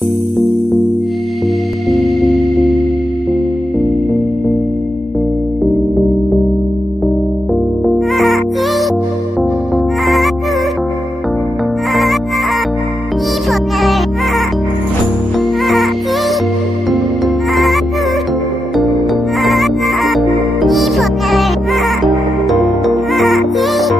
了。